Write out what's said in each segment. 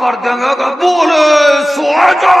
ਕਰ ਦਿਆਂਗਾ ਬੋਲੇ ਸੋਚਾ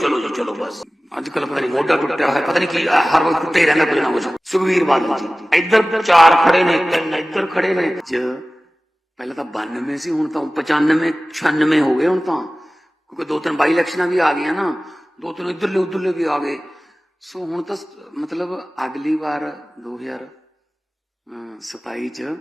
ਚਲੋ ਜੀ, ਚਲੋ, ਬਸ। ਅੱਜ ਕੱਲ ਪਤਾ ਨਹੀਂ ਮੋਢਾ ਟੁੱਟਿਆ ਹੋਇਆ, ਪਤਾ ਨਹੀਂ ਕੀ ਹਰ ਵਕਤ ਟੁੱਟੇ ਰਹਿੰਦਾ ਕੁਝ ਨਾ ਕੁਝ ਸੁਖਵੀਰ ਬਾਦਲ ਜੀ, ਇੱਧਰ ਚਾਰ ਖੜੇ ਨੇ, ਤਿੰਨ ਇੱਧਰ ਖੜੇ ਨੇ। ਚ ਪਹਿਲਾਂ ਤਾਂ 92 ਸੀ, ਹੁਣ ਤਾਂ 95 96 ਹੋ ਗਏ ਹੁਣ ਤਾਂ। ਕਿਉਂਕਿ ਦੋ ਤਿੰਨ ਬਾਈ ਇਲੈਕਸ਼ਨਾਂ ਵੀ ਆ ਗਈਆਂ ਨਾ, ਦੋ ਤਿੰਨ ਇੱਧਰਲੇ, ਉੱਧਰਲੇ ਵੀ ਆ ਗਏ। ਸੋ ਹੁਣ ਤਾਂ ਮਤਲਬ ਅਗਲੀ ਵਾਰ 2027 ਚ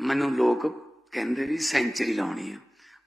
ਮੈਨੂੰ ਲੋਕ ਕਹਿੰਦੇ ਵੀ ਸੈਂਚਰੀ ਲਾਉਣੀ ਆ।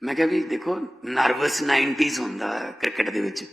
ਮੈਂ ਕਿਹਾ ਵੀ ਦੇਖੋ ਨਰਵਸ 90s ਹੁੰਦਾ ਕ੍ਰਿਕਟ ਦੇ ਵਿੱਚ।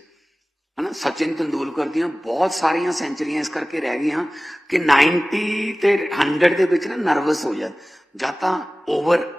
ਹਨਾ, ਸਚਿਨ ਤੰਦੂਲਕਰ ਦੀਆਂ ਬਹੁਤ ਸਾਰੀਆਂ ਸੈਂਚਰੀਆਂ ਇਸ ਕਰਕੇ ਰਹਿ ਗਈਆਂ ਕਿ 90 ਤੇ 100 ਦੇ ਵਿੱਚ ਨਾ ਨਰਵਸ ਹੋ ਜਾਂਦੇ, ਜਾਂ ਤਾਂ ਓਵਰ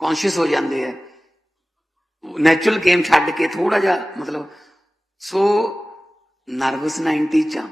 ਕੌਨਸ਼ੀਅਸ ਹੋ ਜਾਂਦੇ ਆ। ਨੈਚੁਰਲ ਗੇਮ ਛੱਡ ਕੇ ਥੋੜਾ ਜਿਹਾ ਮਤਲਬ ਸੋ ਨਰਵਸ 90 ਚ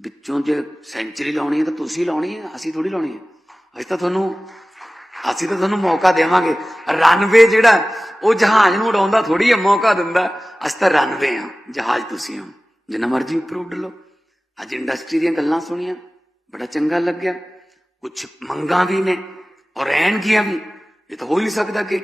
ਵਿੱਚੋਂ ਜੇ ਸੈਂਚਰੀ ਲਾਉਣੀ ਹੈ ਤਾਂ ਤੁਸੀਂ ਲਾਉਣੀ ਹੈ, ਅਸੀਂ ਥੋੜੀ ਲਾਉਣੀ ਹੈ। ਅਸੀਂ ਤਾਂ ਤੁਹਾਨੂੰ ਅਸੀਂ ਤਾਂ ਤੁਹਾਨੂੰ ਮੌਕਾ ਦੇਵਾਂਗੇ। ਰਨਵੇ ਜਿਹੜਾ, ਉਹ ਜਹਾਜ਼ ਨੂੰ ਉਡਾਉਂਦਾ ਥੋੜੀ ਹੈ ਮੌਕਾ ਦਿੰਦਾ। ਅਸੀਂ ਤਾਂ ਰਨਵੇ ਆ ਜਹਾਜ਼ ਤੁਸੀਂ ਹੋ। ਜਿੰਨਾ ਮਰਜ਼ੀ ਉੱਪਰ ਉੱਡ ਲਓ। ਅੱਜ ਇੰਡਸਟਰੀ ਦੀਆਂ ਗੱਲਾਂ ਸੁਣੀਆਂ, ਬੜਾ ਚੰਗਾ ਲੱਗਿਆ। ਕੁਝ ਮੰਗਾਂ ਵੀ ਨੇ ਔਰ ਰਹਿਣਗੀਆਂ ਵੀ। ਇਹ ਤਾਂ ਹੋ ਹੀ ਨਹੀਂ ਸਕਦਾ ਕਿ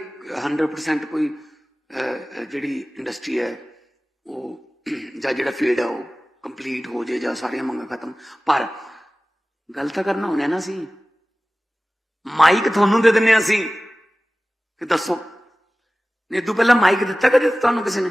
100% ਕੋਈ ਜਿਹੜੀ ਇੰਡਸਟਰੀ ਹੈ, ਉਹ ਜਾਂ ਜਿਹੜਾ ਫੀਲਡ ਹੈ ਉਹ ਕੰਪਲੀਟ ਹੋ ਜੇ ਜਾਂ ਸਾਰੀਆਂ ਮੰਗਾਂ ਖਤਮ। ਪਰ ਗੱਲ ਤਾਂ ਕਰਨਾ ਹੋਣਾ ਨਾ ਸੀ। ਮਾਈਕ ਤੁਹਾਨੂੰ ਦੇ ਦਿੰਨੇ ਅਸੀਂ। ਕਿ ਦੱਸੋ। ਨੇ ਤੂੰ ਪਹਿਲਾਂ ਮਾਈਕ ਦਿੱਤਾ ਕਦੇ ਤੁਹਾਨੂੰ ਕਿਸੇ ਨੇ?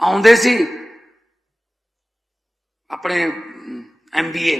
ਆਉਂਦੇ ਸੀ ਆਪਣੇ ਐਮਬੀਏ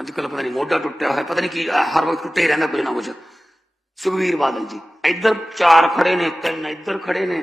ਅੱਜ ਕੱਲ ਪਤਾ ਨਹੀਂ ਮੋਢਾ ਟੁੱਟਿਆ ਹੋਇਆ, ਪਤਾ ਨਹੀਂ ਕੀ ਹਰ ਵਕਤ ਟੁੱਟੇ ਰਹਿੰਦਾ ਕੁਝ ਨਾ ਕੁਝ। ਸੁਖਵੀਰ ਬਾਦਲ ਜੀ, ਇੱਧਰ ਚਾਰ ਖੜੇ ਨੇ, ਤਿੰਨ ਇੱਧਰ ਖੜੇ ਨੇ।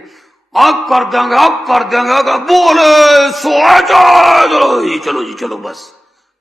ਆ ਕਰ ਦਾਂਗਾ ਆ ਕਰ ਦਾਂਗਾ ਬੋਲੇ ਸੋਚਾ ਚਲੋ ਜੀ ਚਲੋ ਜੀ, ਚਲੋ ਬਸ।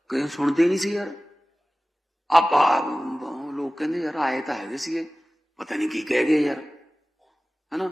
ਕਈ ਸੁਣਦੇ ਨਹੀਂ ਸੀ ਯਾਰ। ਆਪਾਂ ਲੋਕ ਕਹਿੰਦੇ ਯਾਰ, ਆਏ ਤਾਂ ਹੈਗੇ ਸੀਗੇ, ਪਤਾ ਨਹੀਂ ਕੀ ਕਹਿ ਗਏ ਯਾਰ। ਹੈਨਾ?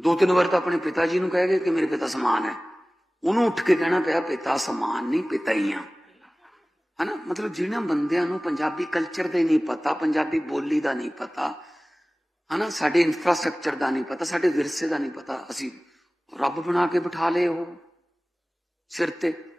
ਦੋ ਤਿੰਨ ਵਾਰ ਤਾਂ ਆਪਣੇ ਪਿਤਾ ਜੀ ਨੂੰ ਕਹਿ ਗਏ ਕਿ ਮੇਰੇ ਪਿਤਾ ਸਮਾਨ ਹੈ। ਉਹਨੂੰ ਉੱਠ ਕੇ ਕਹਿਣਾ ਪਿਆ, ਪਿਤਾ ਸਮਾਨ ਨਹੀਂ, ਪਿਤਾ ਹੀ ਆ। ਹਨਾ? ਮਤਲਬ ਜਿਹਨਾਂ ਬੰਦਿਆਂ ਨੂੰ ਪੰਜਾਬੀ ਕਲਚਰ ਦੇ ਨਹੀਂ ਪਤਾ, ਪੰਜਾਬੀ ਬੋਲੀ ਦਾ ਨਹੀਂ ਪਤਾ, ਹਨਾ? ਸਾਡੇ ਇਨਫਰਾਸਟ੍ਰਕਚਰ ਦਾ ਨਹੀਂ ਪਤਾ, ਸਾਡੇ ਵਿਰਸੇ ਦਾ ਨਹੀਂ ਪਤਾ। ਅਸੀਂ ਰੱਬ ਬਣਾ ਕੇ ਬਿਠਾ ਲਏ ਉਹ ਸਿਰ ਤੇ।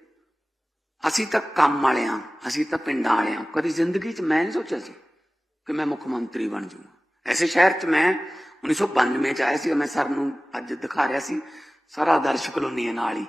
ਅਸੀਂ ਤਾਂ ਕੰਮ ਵਾਲੇ ਆ ਅਸੀਂ ਤਾਂ ਪਿੰਡਾਂ ਵਾਲਿਆਂ ਕਦੀ ਜ਼ਿੰਦਗੀ 'ਚ ਮੈਂ ਨਹੀਂ ਸੋਚਿਆ ਸੀ ਕਿ ਮੈਂ ਮੁੱਖ ਮੰਤਰੀ ਬਣ ਜਾਊਂਗਾ ਐਸੇ ਸ਼ਹਿਰ 'ਚ ਮੈਂ 1992 'ਚ ਆਇਆ ਸੀ ਮੈਂ ਸਰ ਨੂੰ ਅੱਜ ਦਿਖਾ ਰਿਹਾ ਸੀ ਸਾਰਾ ਆਦਰਸ਼ ਕਲੋਨੀ ਹੈ ਨਾਲ ਹੀ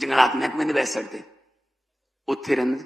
ਜੰਗਲਾਤ ਮਹਿਕਮੇ ਦੇ ਵੈਸਟ ਤੇ। ਉੱਥੇ ਰਹਿੰਦੇ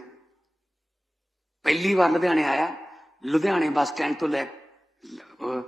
ਪਹਿਲੀ ਵਾਰ ਲੁਧਿਆਣੇ ਆਇਆ ਲੁਧਿਆਣੇ ਬੱਸ ਸਟੈਂਡ ਤੋਂ ਲੈ ਅਹ,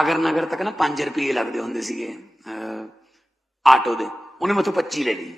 ਅਗਰ ਨਗਰ ਤੱਕ ਨਾ 5 ਰੁਪਏ ਲੱਗਦੇ ਹੁੰਦੇ ਸੀਗੇ ਅਹ, ਆਟੋ ਦੇ। ਉਹਨੇ ਮੈਥੋਂ 25 ਲੈ ਲਈ।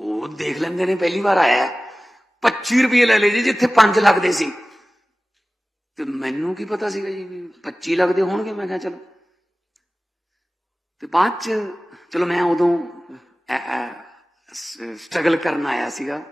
ਉਹ ਦੇਖ ਲੈਂਦੇ ਨੇ, ਪਹਿਲੀ ਵਾਰ ਆਇਆ। 25 ਰੁਪਏ ਲੈ ਲਏ ਜੀ, ਜਿੱਥੇ 5 ਲੱਗਦੇ ਸੀ। ਤੇ ਮੈਨੂੰ ਕੀ ਪਤਾ ਸੀਗਾ ਜੀ 25 ਲੱਗਦੇ ਹੋਣਗੇ? ਮੈਂ ਕਿਹਾ, ਚਲੋ। ਤੇ ਬਾਅਦ ਚ, ਚਲੋ ਮੈਂ ਉਦੋਂ ਸਟਰਗਲ ਕਰਨ ਆਇਆ ਸੀਗਾ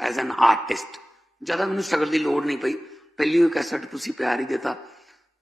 ਐਜ਼ ਐਨ ਆਰਟਿਸਟ ਜ਼ਿਆਦਾ ਮੈਨੂੰ ਸਟਰਗਲ ਦੀ ਲੋੜ ਨਹੀਂ ਪਈ। ਪਹਿਲੀ ਉਹ ਕੈਸਟ ਤੁਸੀਂ ਪਿਆਰ ਹੀ ਦਿੱਤਾ।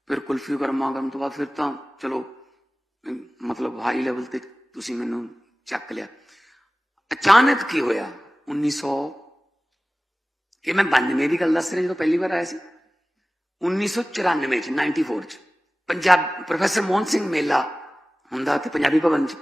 ਫਿਰ ਕੁਲਫੀ ਕਰਮਾ ਕਰਨ ਤੋਂ ਬਾਅਦ ਫਿਰ ਤਾਂ, ਚਲੋ ਮਤਲਬ ਹਾਈ ਲੈਵਲ ਤੇ ਤੁਸੀਂ ਮੈਨੂੰ ਚੱਕ ਲਿਆ। ਅਚਾਨਕ ਕੀ ਹੋਇਆ? 1900 ਇਹ ਮੈਂ 92 ਦੀ ਗੱਲ ਦੱਸ ਰਿਹਾ ਜਦੋਂ ਪਹਿਲੀ ਵਾਰ ਆਇਆ ਸੀ। 1994 ਚ 94 ਚ। ਪੰਜਾਬ ਪ੍ਰੋਫੈਸਰ ਮੋਹਨ ਸਿੰਘ ਮੇਲਾ ਹੁੰਦਾ ਤੇ ਪੰਜਾਬੀ ਭਵਨ ਚ।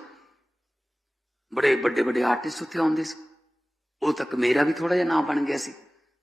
ਬੜੇ ਵੱਡੇ ਵੱਡੇ ਆਰਟਿਸਟ ਉੱਥੇ ਆਉਂਦੇ ਸੀ। ਉਹ ਤੱਕ ਮੇਰਾ ਵੀ ਥੋੜਾ ਜਿਹਾ ਨਾਮ ਬਣ ਗਿਆ ਸੀ।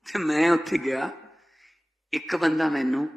ਤੇ ਮੈਂ ਉੱਥੇ ਗਿਆ। ਇੱਕ ਬੰਦਾ ਮੈਨੂੰ,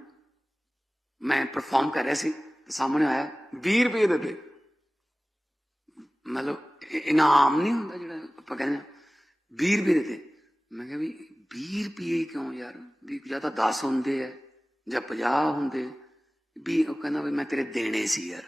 ਮੈਂ ਪਰਫਾਰਮ ਕਰ ਰਿਹਾ ਸੀ। ਸਾਹਮਣੇ ਆਇਆ। 20 ਰੁਪਏ ਦੇ ਦੇ। ਮਤਲਬ ਇਨਾਮ ਨਹੀਂ ਹੁੰਦਾ ਜਿਹੜਾ ਆਪਾਂ ਕਹਿੰਦੇ 20 ਰੁਪਏ ਦੇ ਮੈਂ ਕਿਹਾ ਵੀ 20 ਰੁਪਏ ਕਿਉਂ ਯਾਰ? ਵੀ ਜਾਂ ਤਾਂ 10 ਹੁੰਦੇ ਆ, ਜਾਂ 50 ਹੁੰਦੇ ਵੀ ਉਹ ਕਹਿੰਦਾ ਵੀ ਮੈਂ ਤੇਰੇ ਦੇਣੇ ਸੀ ਯਾਰ।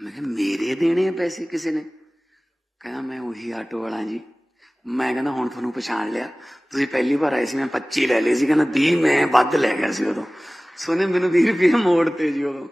ਮੈਂ ਕਿਹਾ ਮੇਰੇ ਦੇਣੇ ਆ ਪੈਸੇ ਕਿਸੇ ਨੇ? ਕਹਿੰਦਾ ਮੈਂ ਉਹੀ ਆਟੋ ਵਾਲਾ ਜੀ। ਮੈਂ ਕਹਿੰਦਾ ਹੁਣ ਤੁਹਾਨੂੰ ਪਛਾਣ ਲਿਆ। ਤੁਸੀਂ ਪਹਿਲੀ ਵਾਰ ਆਏ ਸੀ, ਮੈਂ 25 ਲੈ ਲਏ ਸੀ। ਕਹਿੰਦਾ 20 ਮੈਂ ਵੱਧ ਲੈ ਗਿਆ ਸੀ ਉਦੋਂ। ਸੋ ਮੈਨੂੰ 20 ਰੁਪਏ ਮੋੜ ਤੇ ਜੀ ਉਦੋਂ।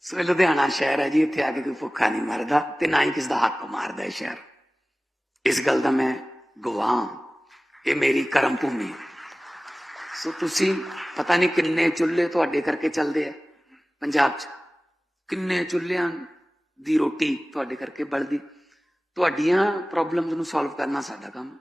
ਸੋ ਇਹ ਲੁਧਿਆਣਾ ਸ਼ਹਿਰ ਹੈ ਜੀ, ਇੱਥੇ ਆ ਕੇ ਕੋਈ ਭੁੱਖਾ ਨਹੀਂ ਮਰਦਾ ਤੇ ਨਾ ਹੀ ਕਿਸ ਦਾ ਹੱਕ ਮਾਰਦਾ ਇਹ ਸ਼ਹਿਰ। ਇਸ ਗੱਲ ਦਾ ਮੈਂ ਗਵਾਹ ਹਾਂ। ਇਹ ਮੇਰੀ ਕਰਮ ਭੂਮੀ ਸੋ ਤੁਸੀਂ ਪਤਾ ਨਹੀਂ ਕਿੰਨੇ ਚੁੱਲ੍ਹੇ ਤੁਹਾਡੇ ਕਰਕੇ ਚੱਲਦੇ ਆ ਪੰਜਾਬ 'ਚ। ਕਿੰਨੇ ਚੁੱਲ੍ਹਿਆਂ ਦੀ ਰੋਟੀ ਤੁਹਾਡੇ ਕਰਕੇ ਬਲਦੀ। ਤੁਹਾਡੀਆਂ ਪ੍ਰੋਬਲਮਸ ਨੂੰ ਸੋਲਵ ਕਰਨਾ ਸਾਡਾ ਕੰਮ।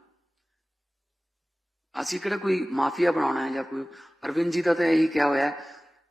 ਅਸੀਂ ਕਿਹੜਾ ਕੋਈ ਮਾਫੀਆ ਬਣਾਉਣਾ ਹੈ ਜਾਂ ਕੋਈ ਅਰਵਿੰਦ ਜੀ ਦਾ ਤਾਂ ਇਹੀ ਕਿਹਾ ਹੋਇਆ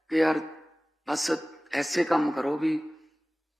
ਕਿ ਯਾਰ ਬਸ ਐਸੇ ਕੰਮ ਕਰੋ ਵੀ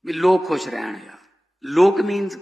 ਵੀ ਲੋਕ ਖੁਸ਼ ਰਹਿਣ ਯਾਰ। ਲੋਕ ਮੀਨਸ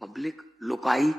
ਪਬਲਿਕ ਲੋਕਾਈ।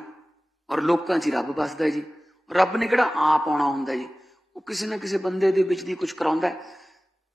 ਔਰ ਲੋਕਾਂ 'ਚ ਹੀ ਰੱਬ ਵੱਸਦਾ ਜੀ। ਰੱਬ ਨੇ ਕਿਹੜਾ ਆਪ ਆਉਣਾ ਹੁੰਦਾ ਜੀ? ਉਹ ਕਿਸੇ ਨਾ ਕਿਸੇ ਬੰਦੇ ਦੇ ਵਿੱਚ ਦੀ ਕੁਝ ਕਰਾਉਂਦਾ।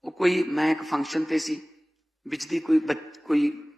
ਉਹ ਕੋਈ ਮੈਂ ਇੱਕ ਫੰਕਸ਼ਨ ਤੇ ਸੀ ਵਿੱਚ ਦੀ ਕੋਈ ਬੱਚ- ਕੋਈ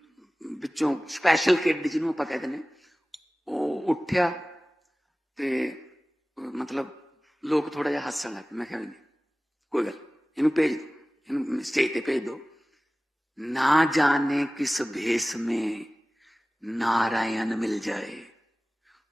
ਵਿੱਚੋਂ ਸਪੈਸ਼ਲ ਕਿਡ ਜਿਹਨੂੰ ਆਪਾਂ ਕਹਿੰਦੇ ਨੇ ਉਹ ਉੱਠਿਆ ਤੇ ਮਤਲਬ ਲੋਕ ਥੋੜਾ ਜਿਹਾ ਹੱਸਣ ਲੱਗ ਪਏ। ਮੈਂ ਕਿਹਾ ਵੀ ਨਹੀਂ, ਕੋਈ ਗੱਲ ਇਹਨੂੰ ਭੇਜ ਦਿਓ। ਇਹਨੂੰ ਸਟੇਜ ਤੇ ਭੇਜ ਦਿਓ। ਨਾ ਜਾਣੇ ਕਿਸ में ਨਾਰਾਇਣ ਮਿਲ ਜਾਏ।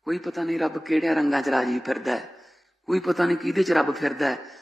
ਕੋਈ ਪਤਾ ਨਹੀਂ ਰੱਬ ਕਿਹੜਿਆਂ ਰੰਗਾਂ 'ਚ ਰਾਜੀ ਫਿਰਦਾ ਹੈ। ਕੋਈ ਪਤਾ ਨਹੀਂ ਕਿਹਦੇ 'ਚ ਰੱਬ ਫਿਰਦਾ ਹੈ।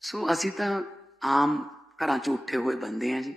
ਸੋ ਅਸੀਂ ਤਾਂ ਆਮ ਘਰਾਂ 'ਚ ਉੱਠੇ ਹੋਏ ਬੰਦੇ ਆ ਜੀ।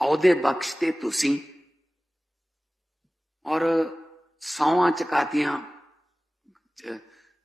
ਅਹੁਦੇ ਬਖਸ਼ ਤੇ ਤੁਸੀਂ। ਔਰ ਸੌਆਂ ਚਕਾਤੀਆਂ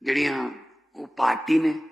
ਜਿਹੜੀਆਂ ਉਹ ਪਾਰਟੀ ਨੇ।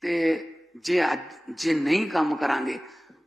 ਤੇ ਜੇ ਅੱਜ, ਜੇ ਨਹੀਂ ਕੰਮ ਕਰਾਂਗੇ,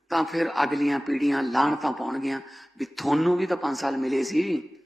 ਤਾਂ ਫਿਰ ਅਗਲੀਆਂ ਪੀੜ੍ਹੀਆਂ ਲਾਹਣਤਾਂ ਪਾਉਣਗੀਆਂ ਵੀ ਤੁਹਾਨੂੰ ਵੀ ਤਾਂ 5 ਸਾਲ ਮਿਲੇ ਸੀ।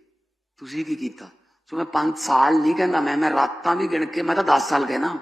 ਤੁਸੀਂ ਕੀ ਕੀਤਾ? ਸੋ ਮੈਂ 5 ਸਾਲ ਨਹੀਂ ਕਹਿੰਦਾ, ਮੈਂ ਮੈਂ ਰਾਤਾਂ ਵੀ ਗਿਣ ਕੇ, ਮੈਂ ਤਾਂ 10 ਸਾਲ ਕਹਿਣਾ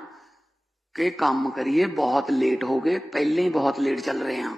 ਕਿ ਕੰਮ ਕਰੀਏ, ਬਹੁਤ ਲੇਟ ਹੋ ਗਏ, ਪਹਿਲੇ ਹੀ ਬਹੁਤ ਲੇਟ ਚੱਲ ਰਹੇ ਹਾਂ।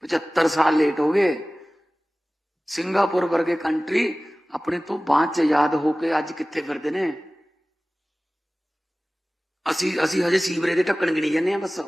75 ਸਾਲ ਲੇਟ ਹੋ ਗਏ। ਸਿੰਗਾਪੁਰ ਵਰਗੇ ਕੰਟਰੀ ਆਪਣੇ ਤੋਂ ਬਾਅਦ ਚ ਯਾਦ ਹੋ ਕੇ ਅੱਜ ਕਿੱਥੇ ਫਿਰਦੇ ਨੇ? ਅਸੀਂ ਅਸੀਂ ਹਜੇ ਸੀਵਰੇ ਦੇ ਢੱਕਣ ਗਿਣੀ ਜਾਂਦੇ ਆ ਬਸ।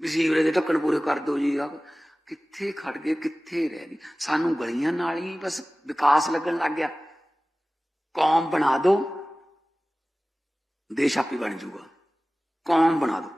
ਵੀ ਸੀਵਰੇ ਦੇ ਢੱਕਣ ਪੂਰੇ ਕਰ ਦਿਓ ਜੀ ਆ ਕਿੱਥੇ ਖੜ ਗਏ, ਕਿੱਥੇ ਰਹਿ ਗਏ? ਸਾਨੂੰ ਗਲੀਆਂ ਨਾਲ ਹੀ ਬਸ ਵਿਕਾਸ ਲੱਗਣ ਲੱਗ ਗਿਆ। ਕੌਮ ਬਣਾ ਦਿਓ। ਦੇਸ਼ ਆਪੀ ਬਣ ਜਾਊਗਾ। ਕੌਮ ਬਣਾ ਦਿਓ।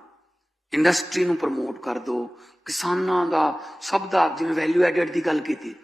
ਇੰਡਸਟਰੀ ਨੂੰ ਪ੍ਰਮੋਟ ਕਰ ਦਿਓ। ਕਿਸਾਨਾਂ ਦਾ, ਸਭ ਦਾ ਜਿਵੇਂ ਵੈਲਿਊ ਐਡਡ ਦੀ ਗੱਲ ਕੀਤੀ,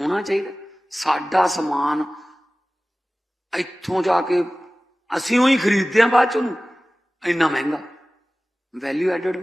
ਹੋਣਾ ਚਾਹੀਦਾ। ਸਾਡਾ ਸਮਾਨ ਇੱਥੋਂ ਜਾ ਕੇ ਅਸੀਂ ਉਹੀ ਖਰੀਦਦੇ ਹਾਂ ਬਾਅਦ ਚ ਉਹਨੂੰ। ਇੰਨਾ ਮਹਿੰਗਾ। ਵੈਲਿਊ ਐਡਡ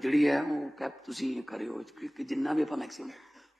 ਜਿਹੜੀ ਹੈ, ਉਹ ਕੈਪ ਤੁਸੀਂ ਕਰਿਓ, ਕਿ ਜਿੰਨਾ ਵੀ ਆਪਾਂ ਮੈਕਸਿਮਮ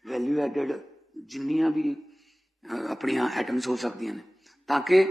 ਵੈਲਿਊ ਐਡਡ ਜਿੰਨੀਆਂ ਵੀ ਆਪਣੀਆਂ ਆਈਟਮਸ ਹੋ ਸਕਦੀਆਂ ਨੇ। ਤਾਂ ਕਿ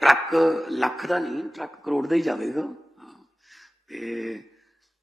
ਟਰੱਕ ਲੱਖ ਦਾ ਨਹੀਂ ਟਰੱਕ ਕਰੋੜ ਦਾ ਹੀ ਜਾਵੇਗਾ। ਤੇ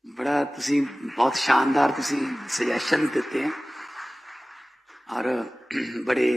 ਬੜਾ ਤੁਸੀਂ ਬਹੁਤ ਸ਼ਾਨਦਾਰ ਤੁਸੀਂ ਸੁਜੈਸ਼ਨ ਦਿੱਤੇ ਹੈ ਔਰ ਬੜੇ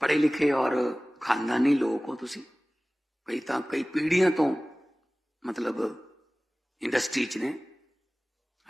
ਪੜ੍ਹੇ ਲਿਖੇ ਔਰ ਖਾਨਦਾਨੀ ਲੋਕ ਹੋ ਤੁਸੀਂ। ਕਈ ਤਾਂ, ਕਈ ਪੀੜ੍ਹੀਆਂ ਤੋਂ ਮਤਲਬ ਇੰਡਸਟਰੀ 'ਚ ਨੇ।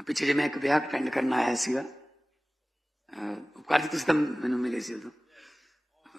ਪਿੱਛੇ ਜੇ ਮੈਂ ਇੱਕ ਵਿਆਹ ਅਟੈਂਡ ਕਰਨ ਆਇਆ ਸੀਗਾ। ਅਹ ਉਪਕਾਰ ਜੀ ਤੁਸੀਂ ਤਾਂ ਮੈਨੂੰ ਮਿਲੇ ਸੀ ਉਦੋਂ।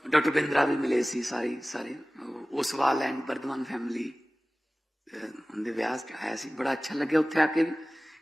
ਡਾਕਟਰ ਬਿੰਦਰਾ ਵੀ ਮਿਲੇ ਸੀ ਸਾਰੇ ਸਾਰੇ। ਉਹ- ਉਸਵਾਲ ਐਂਡ ਬਰਦਵਾਨ ਫੈਮਿਲੀ ਉਹਦੇ ਵਿਆਹ 'ਚ ਆਇਆ ਸੀ। ਬੜਾ ਅੱਛਾ ਲੱਗਿਆ ਉੱਥੇ ਆ ਕੇ ਵੀ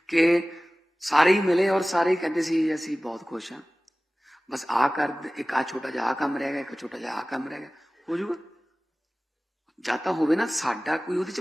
ਕਿ ਸਾਰੇ ਹੀ ਮਿਲੇ ਔਰ ਸਾਰੇ ਹੀ ਕਹਿੰਦੇ ਸੀ, ਅਸੀਂ ਬਹੁਤ ਖੁਸ਼ ਹਾਂ। ਬਸ ਆ ਕਰ ਇੱਕ ਆ ਛੋਟਾ ਜਿਹਾ ਆਹ ਕੰਮ ਰਹਿ ਗਿਆ, ਇੱਕ ਛੋਟਾ ਜਿਹਾ ਆਹ ਕੰਮ ਰਹਿ ਗਿਆ। ਹੋ ਜਾਊਗਾ ਜਾਂ ਤਾਂ ਹੋਵੇ ਨਾ ਸਾਡਾ ਕੋਈ ਉਹਦੇ ਚ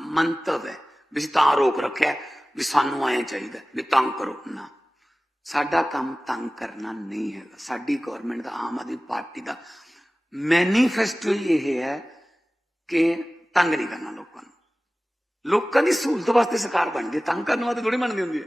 ਮੰਤਵ ਹੈ। ਵੀ ਅਸੀਂ ਤਾਂ ਰੋਕ ਰੱਖਿਆ ਵੀ ਸਾਨੂੰ ਆਇਆ ਚਾਹੀਦਾ ਵੀ ਤੰਗ ਕਰੋ। ਨਾ। ਸਾਡਾ ਕੰਮ ਤੰਗ ਕਰਨਾ ਨਹੀਂ ਹੈਗਾ। ਸਾਡੀ ਗਵਰਨਮੈਂਟ ਦਾ, ਆਮ ਆਦਮੀ ਪਾਰਟੀ ਦਾ ਮੈਨੀਫੈਸਟੋ ਹੀ ਇਹ ਹੈ ਕਿ ਤੰਗ ਨਹੀਂ ਕਰਨਾ ਲੋਕਾਂ ਨੂੰ। ਲੋਕਾਂ ਦੀ ਸਹੂਲਤ ਵਾਸਤੇ ਸਰਕਾਰ ਬਣਦੀ ਹੈ ਤੰਗ ਕਰਨ ਵਾਸਤੇ ਥੋੜੀ ਬਣਦੀ ਹੁੰਦੀ ਹੈ।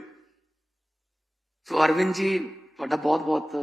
ਸੋ ਅਰਵਿੰਦ ਜੀ, ਤੁਹਾਡਾ ਬਹੁਤ ਬਹੁਤ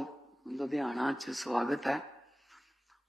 ਲੁਧਿਆਣਾ 'ਚ ਸਵਾਗਤ ਹੈ।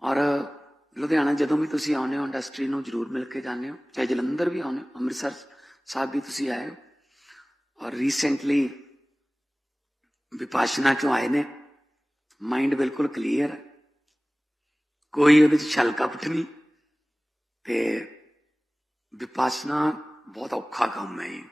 ਔਰ ਲੁਧਿਆਣਾ ਜਦੋਂ ਵੀ ਤੁਸੀਂ ਆਉਂਦੇ ਹੋ ਇੰਡਸਟਰੀ ਨੂੰ ਜਰੂਰ ਮਿਲ ਕੇ ਜਾਂਦੇ ਹੋ, ਚਾਹੇ ਜਲੰਧਰ ਵੀ ਆਉਂਦੇ ਹੋ, ਅੰਮ੍ਰਿਤਸਰ ਸਾਹਿਬ ਵੀ ਤੁਸੀਂ ਆਏ ਹੋ ਔਰ ਰੀਸੈਂਟਲੀ ਵਿਪਾਸ਼ਨਾ ਚੋਂ ਆਏ ਨੇ ਮਾਈਂਡ ਬਿਲਕੁਲ ਕਲੀਅਰ ਹੈ ਕੋਈ ਉਹਦੇ ਚ ਛਲਕਾ ਨਹੀਂ ਤੇ ਵਿਪਾਸ਼ਨਾ ਬਹੁਤ ਔਖਾ ਕੰਮ ਹੈ ਇਹ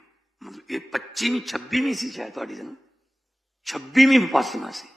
ਮਤਲਬ ਇਹ 25ਵੀਂ 26ਵੀਂ ਸੀ ਸ਼ਾਇਦ ਤੁਹਾਡੀ ਜਨਮ 26ਵੀਂ ਵਿਪਾਸ਼ਨਾ ਸੀ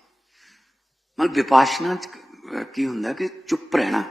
ਮਤਲਬ ਵਿਪਾਸ਼ਨਾ ਚ ਅਹ, ਕੀ ਹੁੰਦਾ ਕਿ ਚੁੱਪ ਰਹਿਣਾ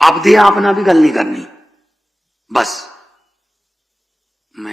ਆਪਦੇ ਆਪ ਨਾਲ ਵੀ ਗੱਲ ਨਹੀਂ ਕਰਨੀ ਬਸ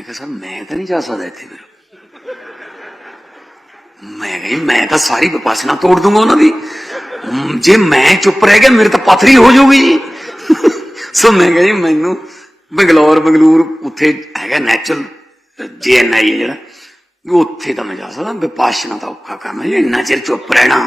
ਮੈਂ ਕਿਹਾ ਸਰ ਮੈਂ ਤਾਂ ਨਹੀਂ ਜਾ ਸਕਦਾ ਇੱਥੇ ਫਿਰ ਮੈਂ ਕਹੀ ਮੈਂ ਤਾਂ ਸਾਰੀ ਵਿਪਾਸ਼ਨਾ ਤੋੜ ਦੂੰਗਾ ਉਹਨਾਂ ਦੀ ਮ, ਜੇ ਮੈਂ ਚੁੱਪ ਰਹਿ ਗਿਆ ਮੇਰੇ ਤਾਂ ਪਥਰੀ ਹੋ ਜਾਊਗੀ ਜੀ ਸੋ ਮੈਂ ਕਿਹਾ ਜੀ ਮੈਨੂੰ ਬੰਗਲੌਰ ਬੰਗਲੂਰ ਉੱਥੇ ਹੈਗਾ ਨੈਚੁਰਲ ਜੀਐਨਆਈ ਜਿਹੜਾ ਵੀ ਉੱਥੇ ਤਾਂ ਮੈਂ ਜਾ ਸਕਦਾ ਵਿਪਾਸ਼ਨਾ ਤਾਂ ਔਖਾ ਕੰਮ ਹੈ ਜੀ ਇੰਨਾ ਚਿਰ ਚੁੱਪ ਰਹਿਣਾ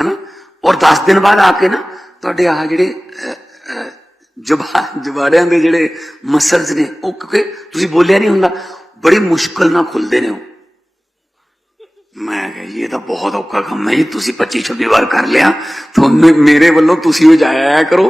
ਹੈਨਾ ਔਰ 10 ਦਿਨ ਬਾਅਦ ਆ ਕੇ ਨਾ ਤੁਹਾਡੇ ਆਹ ਜਿਹੜੇ ਅਹ, ਅਹ, ਜੁਬਾ ਜੁਬਾੜਿਆਂ ਦੇ ਜਿਹੜੇ ਮਸਲਸ ਨੇ, ਉਹ ਕਿਉਂਕਿ ਤੁਸੀਂ ਬੋਲਿਆ ਨਹੀਂ ਹੁੰਦਾ, ਬੜੀ ਮੁਸ਼ਕਲ ਨਾਲ ਖੁੱਲਦੇ ਨੇ ਉਹ। ਮੈਂ ਕਿਹਾ ਜੀ, ਇਹ ਤਾਂ ਬਹੁਤ ਔਖਾ ਕੰਮ ਹੈ ਜੀ, ਤੁਸੀਂ 25 26 ਵਾਰ ਕਰ ਲਿਆ, ਤੁਹਾਨੂੰ ਮੇਰੇ ਵੱਲੋਂ ਤੁਸੀਂ ਉਹ ਜਾਇਆ ਕਰੋ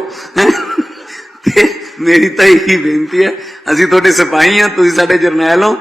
ਤੇ ਮੇਰੀ ਤਾਂ ਇਹੀ ਬੇਨਤੀ ਹੈ, ਅਸੀਂ ਤੁਹਾਡੇ ਸਿਪਾਹੀ ਹਾਂ, ਤੁਸੀਂ ਸਾਡੇ ਜਰਨੈਲ ਹੋ,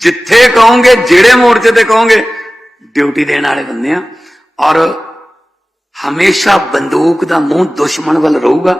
ਜਿੱਥੇ ਕਹੋਗੇ, ਜਿਹੜੇ ਮੋਰਚੇ ਤੇ ਕਹੋਗੇ, ਡਿਊਟੀ ਦੇਣ ਵਾਲੇ ਬੰਦੇ ਆ। ਔਰ ਹਮੇਸ਼ਾ ਬੰਦੂਕ ਦਾ ਮੂੰਹ ਦੁਸ਼ਮਣ ਵੱਲ ਰਹੂਗਾ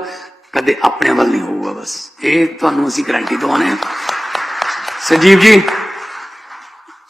ਕਦੇ ਆਪਣੇ ਵੱਲ ਨਹੀਂ ਹੋਊਗਾ ਬਸ। ਇਹ ਤੁਹਾਨੂੰ ਅਸੀਂ ਗਾਰੰਟੀ ਦਵਾਉਂਦੇ ਆ। ਸੰਜੀਵ ਜੀ,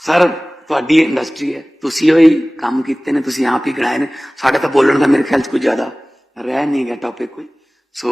ਸਰ, ਤੁਹਾਡੀ ਇੰਡਸਟਰੀ ਹੈ। ਤੁਸੀਂ ਹੋਈ ਕੰਮ ਕੀਤੇ ਨੇ, ਤੁਸੀਂ ਆਪ ਹੀ ਗਣਾਏ ਨੇ। ਸਾਡੇ ਤਾਂ ਬੋਲਣ ਦਾ ਮੇਰੇ ਖਿਆਲ ਚ ਕੋਈ ਜ਼ਿਆਦਾ ਰਹਿ ਨਹੀਂ ਗਿਆ ਟੌਪਿਕ ਕੋਈ। ਸੋ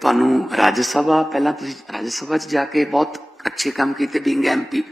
ਤੁਹਾਨੂੰ ਰਾਜ ਸਭਾ ਪਹਿਲਾਂ ਤੁਸੀਂ ਰਾਜ ਸਭਾ 'ਚ ਜਾ ਕੇ ਬਹੁਤ ਅੱਛੇ ਕੰਮ ਕੀਤੇ ਬੀਇੰਗ ਐਮਪੀ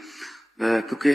ਕਿਉਂਕਿ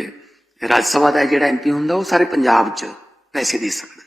ਰਾਜ ਸਭਾ ਦਾ ਜਿਹੜਾ ਐਮਪੀ ਹੁੰਦਾ, ਉਹ ਸਾਰੇ ਪੰਜਾਬ 'ਚ ਪੈਸੇ ਦੇ ਸਕਦਾ।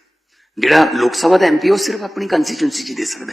ਜਿਹੜਾ ਲੋਕ ਸਭਾ ਦਾ ਐਮਪੀ ਉਹ ਸਿਰਫ ਆਪਣੀ ਕੰਸਟੀਚੁਐਂਸੀ 'ਚ ਦੇ ਸਕਦਾ।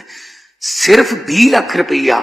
ਸਿਰਫ 20 ਲੱਖ ਰੁਪਈਆ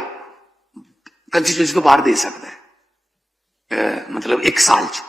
ਕੰਸਟੀਚੁਐਂਸੀ ਤੋਂ ਬਾਹਰ ਦੇ ਸਕਦਾ ਹੈ। ਮਤਲਬ 1 ਸਾਲ 'ਚ।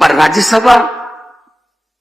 ਪਰ ਰਾਜ ਸਭਾ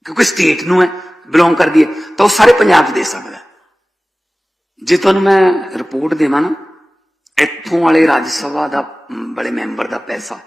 ਕਿਉਂਕਿ ਸਟੇਟ ਨੂੰ ਹੈ ਬਿਲੋਂਗ ਕਰਦੀ ਹੈ ਤਾਂ ਉਹ ਸਾਰੇ ਪੰਜਾਬ 'ਚ ਦੇ ਸਕਦਾ ਜੇ ਤੁਹਾਨੂੰ ਮੈਂ ਰਿਪੋਰਟ ਦੇਵਾਂ ਨਾ ਇੱਥੋਂ ਵਾਲੇ ਰਾਜ ਸਭਾ ਦਾ ਮ, ਬੜੇ ਮੈਂਬਰ ਦਾ ਪੈਸਾ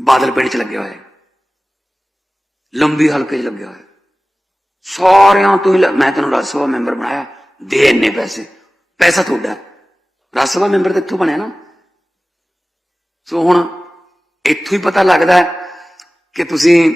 ਬਾਦਲ ਪਿੰਡ 'ਚ ਲੱਗਿਆ ਹੋਇਆ ਹੈ। ਲੰਬੀ ਹਲਕੇ 'ਚ ਲੱਗਿਆ ਹੋਇਆ ਸਾਰਿਆਂ ਤੋਂ ਹੀ ਮੈਂ ਤੈਨੂੰ ਰਾਜ ਸਭਾ ਮੈਂਬਰ ਬਣਾਇਆ ਦੇ ਇੰਨੇ ਪੈਸੇ। ਪੈਸਾ ਤੁਹਾਡਾ ਰਾਜ ਸਭਾ ਮੈਂਬਰ ਤਾਂ ਇੱਥੋਂ ਬਣਿਆ ਨਾ। ਸੋ ਹੁਣ ਇੱਥੋਂ ਹੀ ਪਤਾ ਲੱਗਦਾ ਕਿ ਤੁਸੀਂ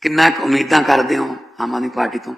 ਕਿੰਨਾ ਕੁ ਉਮੀਦਾਂ ਕਰਦੇ ਹੋ ਆਮ ਆਦਮੀ ਪਾਰਟੀ ਤੋਂ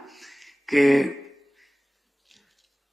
ਕਿ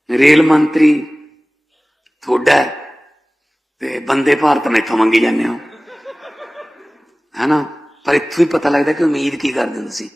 ਰੇਲ ਮੰਤਰੀ ਤੁਹਾਡਾ ਤੇ ਬੰਦੇ ਭਾਰਤ ਮੈਥੋਂ ਮੰਗੀ ਜਾਂਦੇ ਹੋ। ਹੈਨਾ? ਪਰ ਇੱਥੋਂ ਹੀ ਪਤਾ ਲੱਗਦਾ ਕਿ ਉਮੀਦ ਕੀ ਕਰਦੇ ਹੋ ਤੁਸੀਂ।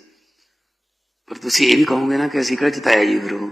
ਪਰ ਤੁਸੀਂ ਇਹ ਵੀ ਕਹੋਗੇ ਨਾ ਕਿ ਅਸੀਂ ਕਿਹੜਾ ਜਿਤਾਇਆ ਜੀ ਫਿਰ ਉਹ।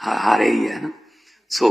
ਹਾਰੇ ਹੀ ਹੈ ਨਾ। ਸੋ,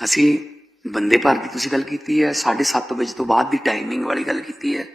ਅਸੀਂ ਬੰਦੇ ਭਾਰਤ ਦੀ ਤੁਸੀਂ ਗੱਲ ਕੀਤੀ ਹੈ 7:30 ਵਜੇ ਤੋਂ ਬਾਅਦ ਦੀ ਟਾਈਮਿੰਗ ਵਾਲੀ ਗੱਲ ਕੀਤੀ ਹੈ।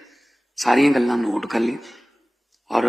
ਸਾਰੀਆਂ ਗੱਲਾਂ ਨੋਟ ਕਰ ਲਈ ਔਰ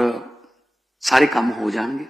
ਸਾਰੇ ਕੰਮ ਹੋ ਜਾਣਗੇ।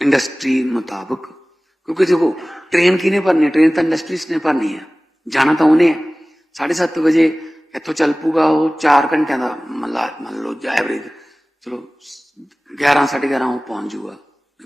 ਇੰਡਸਟਰੀ ਮੁਤਾਬਕ, ਕਿਉਂਕਿ ਦੇਖੋ ਟ੍ਰੇਨ ਕਿਨੇ ਭਰਨੀ ਟ੍ਰੇਨ ਤਾਂ ਇੰਡਸਟਰੀਜ਼ ਨੇ ਭਰਨੀ ਹੈ। ਜਾਣਾ ਤਾਂ ਉਹਨੇ ਹੈ। 7:30 ਵਜੇ ਇੱਥੋਂ ਚੱਲ ਪੂਗਾ ਉਹ 4 ਘੰਟਿਆਂ ਦਾ ਮਤਲਬ ਮੰਨ ਲਓ ਐਵਰੇਜ ਚਲੋ 11 11:30 ਉਹ ਪਹੁੰਚ ਜੂਗਾ।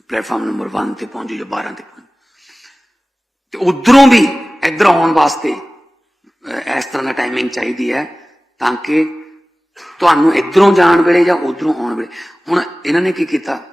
ਪਲੇਟਫਾਰਮ ਨੰਬਰ 1 ਤੇ ਪਹੁੰਚ ਜਾਊ ਜਾਂ 12 ਤੇ ਤੇ ਉਧਰੋਂ ਵੀ ਇੱਧਰ ਆਉਣ ਵਾਸਤੇ ਇਸ ਤਰ੍ਹਾਂ ਦਾ ਟਾਈਮਿੰਗ ਚਾਹੀਦੀ ਹੈ ਤਾਂ ਕਿ ਤੁਹਾਨੂੰ ਇੱਧਰੋਂ ਜਾਣ ਵੇਲੇ ਜਾਂ ਉਧਰੋਂ ਆਉਣ ਵੇਲੇ। ਹੁਣ ਇਹਨਾਂ ਨੇ ਕੀ ਕੀਤਾ?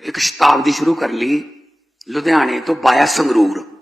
ਇੱਕ ਸ਼ਤਾਬਦੀ ਸ਼ੁਰੂ ਕਰ ਲਈ ਲੁਧਿਆਣੇ ਤੋਂ ਬਾਇਆ ਸੰਗਰੂਰ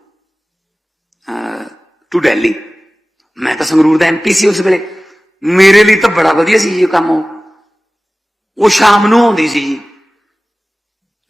ਟੂ ਦਿੱਲੀ ਮੈਂ ਤਾਂ ਸੰਗਰੂਰ ਦਾ ਐਮਪੀ ਸੀ ਉਸ ਵੇਲੇ। ਮੇਰੇ ਲਈ ਤਾਂ ਬੜਾ ਵਧੀਆ ਸੀ ਇਹ ਕੰਮ ਉਹ। ਉਹ ਸ਼ਾਮ ਨੂੰ ਆਉਂਦੀ ਸੀ ਜੀ।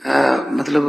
ਅਹ ਮਤਲਬ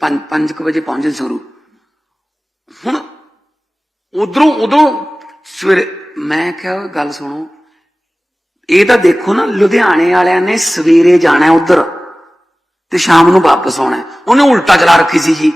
5 ਵਜੇ ਪਹੁੰਚੇ ਸੰਗਰੂਰ ਹੁਣ ਉਧਰੋਂ ਉਧਰੋਂ ਸਵੇਰੇ ਮੈਂ ਕਿਹਾ, ਗੱਲ ਸੁਣੋ। ਇਹ ਤਾਂ ਦੇਖੋ ਨਾ, ਲੁਧਿਆਣੇ ਵਾਲਿਆਂ ਨੇ ਸਵੇਰੇ ਜਾਣਾ ਉਧਰ ਤੇ ਸ਼ਾਮ ਨੂੰ ਵਾਪਸ ਆਉਣਾ। ਉਹਨੇ ਉਲਟਾ ਚਲਾ ਰੱਖੀ ਸੀ ਜੀ।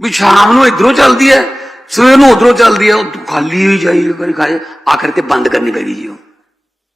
ਵੀ ਸ਼ਾਮ ਨੂੰ ਇਧਰੋਂ ਚੱਲਦੀ ਹੈ, ਸਵੇਰ ਨੂੰ ਉਧਰੋਂ ਚੱਲਦੀ ਹੈ, ਉਹ ਖਾਲੀ ਹੋਈ ਜਾਈ ਕਰੀ ਖਾਏ ਆਖਰ ਤੇ ਬੰਦ ਕਰਨੀ ਪੈ ਗਈ ਜੀ ਉਹ,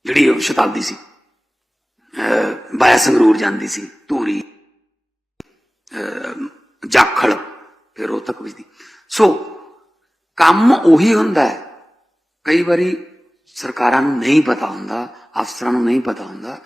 ਜਿਹੜੀ ਉਹ ਸ਼ਤਾਬਦੀ ਸੀ। ਅਹ ਬਾਇਆ ਸੰਗਰੂਰ ਜਾਂਦੀ ਸੀ, ਧੂਰੀ। ਜਾਖਲ, ਫਿਰ ਉਹ ਤੱਕ ਵਜਦੀ ਸੋ, ਕੰਮ ਉਹੀ ਹੁੰਦਾ ਹੈ। ਕਈ ਵਾਰੀ ਸਰਕਾਰਾਂ ਨੂੰ ਨਹੀਂ ਪਤਾ ਹੁੰਦਾ, ਅਫਸਰਾਂ ਨੂੰ ਨਹੀਂ ਪਤਾ ਹੁੰਦਾ,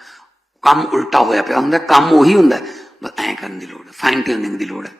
ਕੰਮ ਉਲਟਾ ਹੋਇਆ ਪਿਆ ਹੁੰਦਾ, ਕੰਮ ਉਹੀ ਹੁੰਦਾ ਬਸ ਐਂ ਕਰਨ ਦੀ ਲੋੜ ਹੈ ਫਾਈਨ ਟਿਊਨਿੰਗ ਦੀ ਲੋੜ ਹੈ।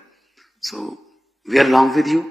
So we are long with you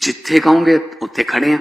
ਜਿੱਥੇ ਕਹੋਗੇ, ਉੱਥੇ ਖੜੇ ਆ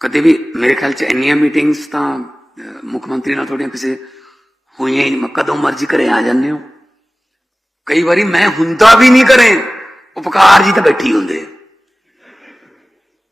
ਕਦੇ ਵੀ ਮੇਰੇ ਖਿਆਲ ਚ ਇੰਨੀਆਂ ਮੀਟਿੰਗਸ ਤਾਂ ਮੁੱਖ ਮੰਤਰੀ ਨਾਲ ਤੁਹਾਡੀਆਂ ਕਿਸੇ ਹੋਈਆਂ ਹੀ ਨਹੀਂ। ਕਦੋਂ ਮਰਜ਼ੀ ਘਰੇ ਆ ਜਾਂਦੇ ਹੋ। ਕਈ ਵਾਰੀ ਮੈਂ ਹੁੰਦਾ ਵੀ ਨਹੀਂ ਕਰੇ, ਉਪਕਾਰ ਜੀ ਤਾਂ ਬੈਠੀ ਹੁੰਦੇ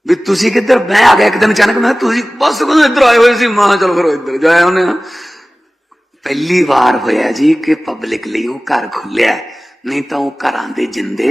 ਵੀ ਤੁਸੀਂ ਕਿੱਧਰ, ਮੈਂ ਆ ਗਿਆ ਇੱਕ ਦਿਨ ਅਚਾਨਕ, ਮੈਂ ਕਿਹਾ ਤੁਸੀਂ ਬਸ ਕਦੋਂ ਇੱਧਰ ਆਏ ਹੋਏ ਸੀ। ਮਾਂ ਚਲੋ ਫਿਰ ਇੱਧਰ ਜਾਇਆ ਉਹਨੇ। ਪਹਿਲੀ ਵਾਰ ਹੋਇਆ ਜੀ ਕਿ ਪਬਲਿਕ ਲਈ ਉਹ ਘਰ ਖੁੱਲਿਆ। ਨਹੀਂ ਤਾਂ ਉਹ ਘਰਾਂ ਦੇ ਜਿੰਦੇ,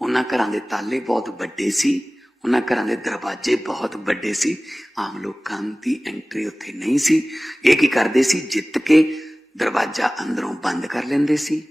ਉਹਨਾਂ ਘਰਾਂ ਦੇ ਤਾਲੇ ਬਹੁਤ ਵੱਡੇ ਸੀ। ਉਹਨਾਂ ਘਰਾਂ ਦੇ ਦਰਵਾਜ਼ੇ ਬਹੁਤ ਵੱਡੇ ਸੀ। ਆਮ ਲੋਕਾਂ ਦੀ ਐਂਟਰੀ ਉੱਥੇ ਨਹੀਂ ਸੀ। ਇਹ ਕੀ ਕਰਦੇ ਸੀ? ਜਿੱਤ ਕੇ ਦਰਵਾਜ਼ਾ ਅੰਦਰੋਂ ਬੰਦ ਕਰ ਲੈਂਦੇ ਸੀ।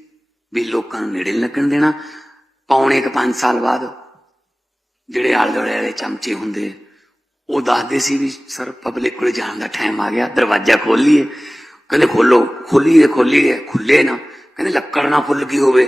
ਵੀ ਲੋਕਾਂ ਨੂੰ ਨੇੜੇ ਨੀ ਲੱਗਣ ਦੇਣਾ। ਪੌਣੇ ਕੁ 5 ਸਾਲ ਬਾਅਦ ਜਿਹੜੇ ਆਲੇ ਦੁਆਲੇ ਵਾਲੇ ਚਮਚੇ ਹੁੰਦੇ, ਉਹ ਦੱਸਦੇ ਸੀ ਵੀ ਸਰ ਪਬਲਿਕ ਕੋਲ ਜਾਣ ਦਾ ਟਾਈਮ ਆ ਗਿਆ, ਦਰਵਾਜ਼ਾ ਖੋਲ ਲਈਏ। ਕਹਿੰਦੇ ਖੋਲੋ ਖੋਲੀਏ ਖੋਲੀਏ ਖੁੱਲੇ ਨਾ। ਕਹਿੰਦੇ ਲੱਕੜ ਨਾ ਫੁੱਲ ਗਈ ਹੋਵੇ?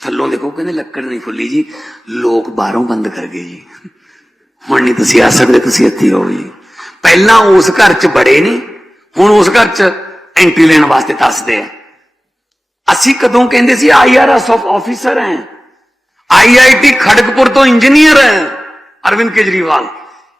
ਥੱਲੋਂ ਦੇਖੋ, ਕਹਿੰਦੇ ਲੱਕੜ ਨਹੀਂ ਫੁੱਲੀ ਜੀ, ਲੋਕ ਬਾਹਰੋਂ ਬੰਦ ਕਰ ਗਏ ਜੀ। ਹੁਣ ਨਹੀਂ ਤੁਸੀਂ ਆ ਸਕਦੇ, ਤੁਸੀਂ ਇੱਥੇ ਹੋ ਜੀ। ਪਹਿਲਾਂ ਉਸ ਘਰ 'ਚ ਬੜੇ ਨਹੀਂ ਹੁਣ ਉਸ ਘਰ 'ਚ ਐਂਟਰੀ ਲੈਣ ਵਾਸਤੇ ਦੱਸਦੇ ਆ। ਅਸੀਂ ਕਦੋਂ ਕਹਿੰਦੇ ਸੀ ਆਈਆਰਐਸ ਆਫ ਆਫੀਸਰ ਹੈ। ਆਈਆਈਟੀ ਖੜਕਪੁਰ ਤੋਂ ਇੰਜੀਨੀਅਰ ਹੈ, Arvind Kejriwal.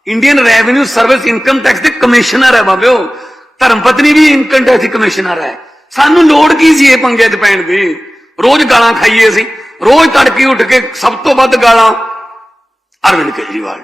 Indian Revenue Service income tax ਦੇ ਕਮਿਸ਼ਨਰ ਹੈ ਬਾਬਿਓ। ਧਰਮ ਪਤਨੀ ਵੀ ਇਨਕਮ ਟੈਕਸ ਦੀ ਕਮਿਸ਼ਨਰ ਹੈ। ਸਾਨੂੰ ਲੋੜ ਕੀ ਸੀ ਇਹ ਪੰਗੇ ਤੇ ਪੈਣ ਦੀ? ਰੋਜ਼ ਗਾਲਾਂ ਖਾਈਏ ਸੀ ਰੋਜ਼ ਤੜਕੀ ਉੱਠ ਕੇ ਸਭ ਤੋਂ ਵੱਧ ਗਾਲਾਂ ਅਰਵਿੰਦ ਕੇਜਰੀਵਾਲ।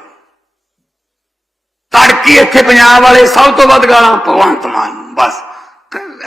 ਤੜਕੇ ਇੱਥੇ ਪੰਜਾਬ ਵਾਲੇ ਸਭ ਤੋਂ ਵੱਧ ਗਾਲਾਂ ਭਗਵੰਤ ਮਾਨ। ਬਸ।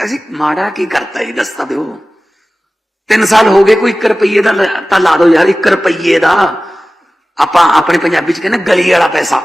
ਅਸੀਂ ਮਾੜਾ ਕੀ ਕਰਤਾ ਇਹ ਦੱਸਤਾ ਦਿਓ। ਤਿੰਨ ਸਾਲ ਹੋ ਗਏ ਕੋਈ 1 ਰੁਪਈਏ ਦਾ ਤਾਂ ਲਾ ਦਿਓ ਯਾਰ 1 ਰੁਪਈਏ ਦਾ। ਆਪਾਂ ਆਪਣੇ ਪੰਜਾਬੀ ਚ ਕਹਿੰਦੇ ਗਲੀ ਵਾਲਾ ਪੈਸਾ।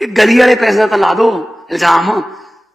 ਇਹ ਗਲੀ ਵਾਲੇ ਪੈਸੇ ਦਾ ਤਾਂ ਲਾ ਦਿਓ ਇਲਜ਼ਾਮ।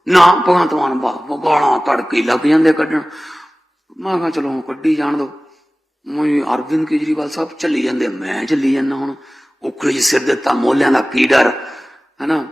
ਨਾ ਭਗਵੰਤ ਮਾਨ ਬਾਬਾ ਗਾਲਾਂ ਤੜਕੇ ਲੱਗ ਜਾਂਦੇ ਕੱਢਣ। ਮੈਂ ਕਿਹਾ ਚਲੋ ਕੱਢੀ ਜਾਣ ਦੋ। ਮੈਂ ਅਰਵਿੰਦ ਕੇਜਰੀਵਾਲ ਸਾਹਿਬ ਚੱਲੀ ਜਾਂਦੇ ਮੈਂ ਚੱਲੀ ਜਾਂਦਾ ਹੁਣ। ਉਖਲੇ ਜੀ ਸਿਰ ਦਿੱਤਾ ਮੋਲਿਆਂ ਦਾ ਕੀ ਡਰ, ਹੈਨਾ?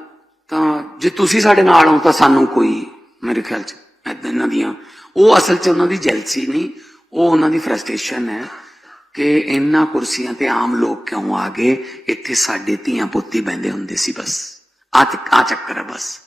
ਤਾਂ ਜੇ ਤੁਸੀਂ ਸਾਡੇ ਨਾਲ ਹੋ ਤਾਂ ਸਾਨੂੰ ਕੋਈ, ਮੇਰੇ ਖਿਆਲ ਚ, ਏਦਾਂ ਇਹਨਾਂ ਦੀਆਂ। ਉਹ ਅਸਲ ਚ ਉਹਨਾਂ ਦੀ ਜੈਲਸੀ ਨਹੀਂ ਉਹ ਉਹਨਾਂ ਦੀ ਫਰਸਟ੍ਰੇਸ਼ਨ ਹੈ ਕਿ ਇਹਨਾਂ ਕੁਰਸੀਆਂ ਤੇ ਆਮ ਲੋਕ ਕਿਉਂ ਆ ਗਏ? ਇੱਥੇ ਸਾਡੇ ਧੀਆਂ ਪੁੱਤੀ ਬੈੰਦੇ ਹੁੰਦੇ ਸੀ ਬਸ। ਆ ਆ ਚੱਕਰ ਹੈ ਬਸ।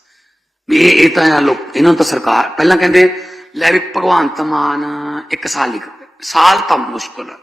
ਵੀ ਇਹ ਤਾਂ ਆ ਲੋਕ, ਇਹਨਾਂ ਨੂੰ ਤਾਂ ਸਰਕਾਰ, ਪਹਿਲਾਂ ਕਹਿੰਦੇ, ਲੈ ਵੀ ਭਗਵੰਤ ਮਾਨ ਇੱਕ ਸਾਲ ਲਿਖ ਸਾਲ ਤਾਂ ਮੁਸ਼ਕਲ ਹੈ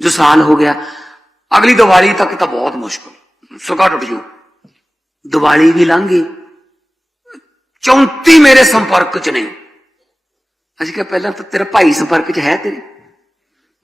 ਜੋ ਸਾਲ ਹੋ ਗਿਆ, ਅਗਲੀ ਦੀਵਾਲੀ ਤੱਕ ਤਾਂ ਬਹੁਤ ਮੁਸ਼ਕਲ। ਸੁਕਾ ਟੁੱਟ ਜੂ। ਦੀਵਾਲੀ ਵੀ ਲੰਘ ਗਈ। 34 ਮੇਰੇ ਸੰਪਰਕ ਚ ਨੇ ਅਸੀਂ ਕਿਹਾ ਪਹਿਲਾਂ ਤਾਂ ਤੇਰਾ ਭਾਈ ਸੰਪਰਕ ਚ ਹੈ ਤੇਰੇ?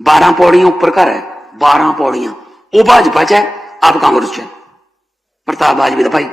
12 ਪੌੜੀਆਂ ਉੱਪਰ ਘਰ ਹੈ 12 ਪੌੜੀਆਂ। ਉਹ ਭਾਜਪਾ ਚ ਹੈ ਆਪ ਕਾਂਗਰਸ ਚ ਹੈ ਪ੍ਰਤਾਪ ਬਾਜਵੇ ਦਾ ਭਾਈ।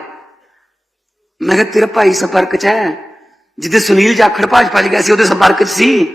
ਮੈਂ ਕਿਹਾ ਤੇਰਾ ਭਾਈ ਸੰਪਰਕ ਚ ਹੈ। ਜਿੱਦੇ ਸੁਨੀਲ ਜਾਖੜ ਭਾਜਪਾ ਚ ਗਿਆ ਸੀ, ਉਹਦੇ ਸੰਪਰਕ ਚ ਸੀ।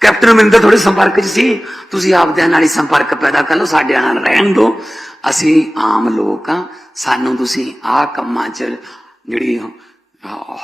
ਕੈਪਟਨ ਅਮਰਿੰਦਰ ਥੋੜੇ ਸੰਪਰਕ ਚ ਸੀ। ਤੁਸੀਂ ਆਪਦਿਆਂ ਨਾਲ ਹੀ ਸੰਪਰਕ ਪੈਦਾ ਕਰ ਲਓ, ਸਾਡੇ ਨਾਲ ਰਹਿਣ ਦਿਓ। ਅਸੀਂ ਆਮ ਲੋਕ ਆ ਸਾਨੂੰ ਤੁਸੀਂ ਆਹ ਕੰਮਾਂ ਚ ਜਿਹੜੀ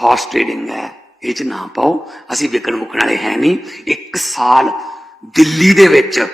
ਹਾਰਸ ਟ੍ਰੇਡਿੰਗ ਹੈ ਇਹ ਚ ਨਾ ਪਾਓ। ਅਸੀਂ ਵਿਕਣ ਮੁਕਣ ਵਾਲੇ ਹੈ ਨਹੀਂ। ਇੱਕ ਸਾਲ ਦਿੱਲੀ ਦੇ ਵਿੱਚ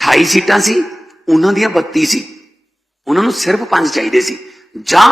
28 ਸੀਟਾਂ ਸੀ, ਉਹਨਾਂ ਦੀਆਂ 32 ਸੀ। ਉਹਨਾਂ ਨੂੰ ਸਿਰਫ 5 ਚਾਹੀਦੇ ਸੀ ਜਾਂ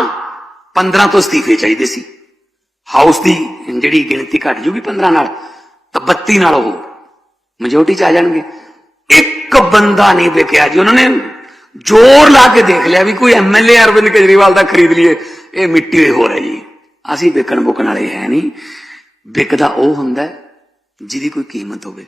15 ਤੋਂ ਅਸਤੀਫੇ ਚਾਹੀਦੇ ਸੀ। ਹਾਊਸ ਦੀ ਜਿਹੜੀ ਗਿਣਤੀ ਘਟ ਜੂਗੀ 15 ਨਾਲ, ਤਾਂ 32 ਨਾਲ ਉਹ ਮੈਜੋਰਟੀ ਚ ਆ ਜਾਣਗੇ। ਇੱਕ ਬੰਦਾ ਨਹੀਂ ਵਿਕਿਆ ਜੀ। ਉਹਨਾਂ ਨੇ ਜ਼ੋਰ ਲਾ ਕੇ ਦੇਖ ਲਿਆ ਵੀ ਕੋਈ ਐਮਐਲਏ ਅਰਵਿੰਦ ਕੇਜਰੀਵਾਲ ਦਾ ਖਰੀਦ ਲਈਏ। ਇਹ ਮਿੱਟੀ ਦੇ ਹੋ ਰਿਹਾ ਜੀ। ਅਸੀਂ ਵਿਕਣ ਬੁਕਣ ਵਾਲੇ ਹੈ ਨਹੀਂ। ਵਿਕਦਾ ਉਹ ਹੁੰਦਾ ਜਿਹਦੀ ਕੋਈ ਕੀਮਤ ਹੋਵੇ।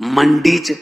ਮੰਡੀ 'ਚ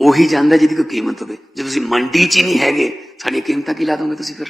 ਉਹੀ ਜਾਂਦਾ ਜਿਹਦੀ ਕੋਈ ਕੀਮਤ ਹੋਵੇ। ਜੇ ਤੁਸੀਂ ਮੰਡੀ 'ਚ ਹੀ ਨਹੀਂ ਹੈਗੇ, ਸਾਡੀਆਂ ਕੀਮਤਾਂ ਕੀ ਲਾ ਦੋਗੇ ਤੁਸੀਂ ਫਿਰ?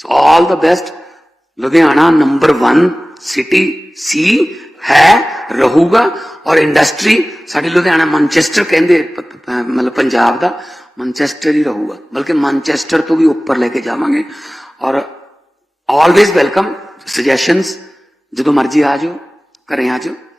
So all the best Ludhiana number 1 city ਸੀ ਹੈ, ਰਹੂਗਾ। ਔਰ ਇੰਡਸਟਰੀ ਸਾਡੇ ਲੁਧਿਆਣਾ ਮੈਨਚੈਸਟਰ ਕਹਿੰਦੇ ਮਤਲਬ ਪੰਜਾਬ ਦਾ ਮੈਨਚੈਸਟਰ ਹੀ ਰਹੂਗਾ। ਬਲਕਿ ਮੈਨਚੈਸਟਰ ਤੋਂ ਵੀ ਉੱਪਰ ਲੈ ਕੇ ਜਾਵਾਂਗੇ। ਔਰ ਆਲਵੇਜ਼ ਵੈਲਕਮ ਸੁਜੈਸ਼ਨਸ ਜਦੋਂ ਮਰਜ਼ੀ ਆ ਜਾਓ ਘਰੇ ਆ ਜਾਓ।